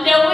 Não. no